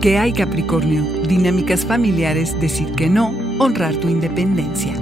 ¿Qué hay Capricornio? Dinámicas familiares, decir que no, honrar tu independencia.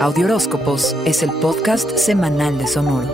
Audioróscopos es el podcast semanal de Sonoro.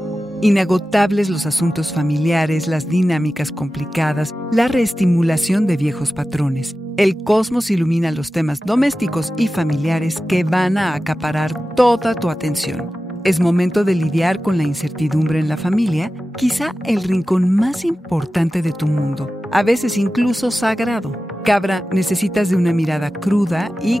Inagotables los asuntos familiares, las dinámicas complicadas, la reestimulación de viejos patrones. El cosmos ilumina los temas domésticos y familiares que van a acaparar toda tu atención. Es momento de lidiar con la incertidumbre en la familia, quizá el rincón más importante de tu mundo, a veces incluso sagrado. Cabra, necesitas de una mirada cruda y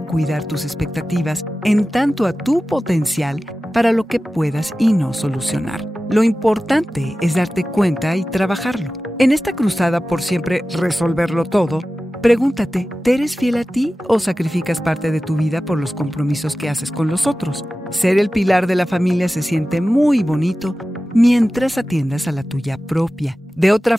cuidar tus expectativas en tanto a tu potencial para lo que puedas y no solucionar. Lo importante es darte cuenta y trabajarlo. En esta cruzada por siempre resolverlo todo, Pregúntate, ¿te eres fiel a ti o sacrificas parte de tu vida por los compromisos que haces con los otros? Ser el pilar de la familia se siente muy bonito mientras atiendas a la tuya propia. De otra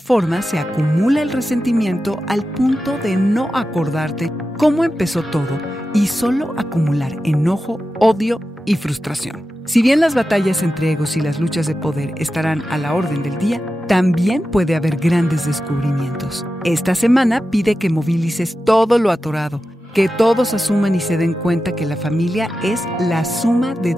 forma, se acumula el resentimiento al punto de no acordarte cómo empezó todo y solo acumular enojo, odio y frustración. Si bien las batallas entre egos y las luchas de poder estarán a la orden del día, también puede haber grandes descubrimientos. Esta semana pide que movilices todo lo atorado, que todos asuman y se den cuenta que la familia es la suma de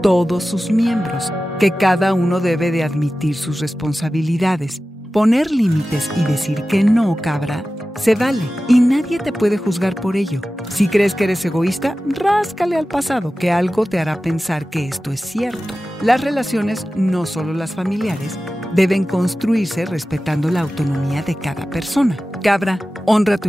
todos sus miembros, que cada uno debe de admitir sus responsabilidades. Poner límites y decir que no, cabra, se vale y nadie te puede juzgar por ello. Si crees que eres egoísta, ráscale al pasado, que algo te hará pensar que esto es cierto. Las relaciones, no solo las familiares, deben construirse respetando la autonomía de cada persona. Cabra, honra tu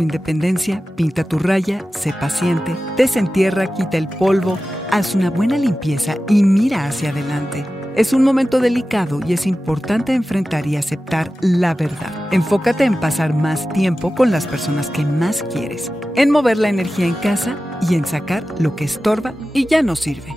independencia, pinta tu raya, sé paciente, desentierra, quita el polvo, haz una buena limpieza y mira hacia adelante. Es un momento delicado y es importante enfrentar y aceptar la verdad. Enfócate en pasar más tiempo con las personas que más quieres, en mover la energía en casa y en sacar lo que estorba y ya no sirve.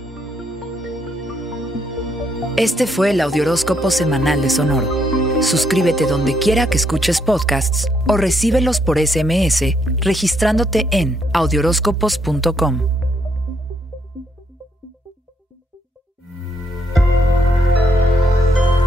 Este fue el Audioróscopo Semanal de Sonoro. Suscríbete donde quiera que escuches podcasts o recíbelos por SMS registrándote en audioróscopos.com.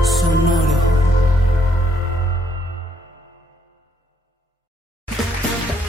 Sonoro.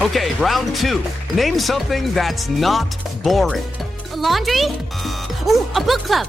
Okay, round two. Name something that's not boring. A laundry? Ooh, a book club.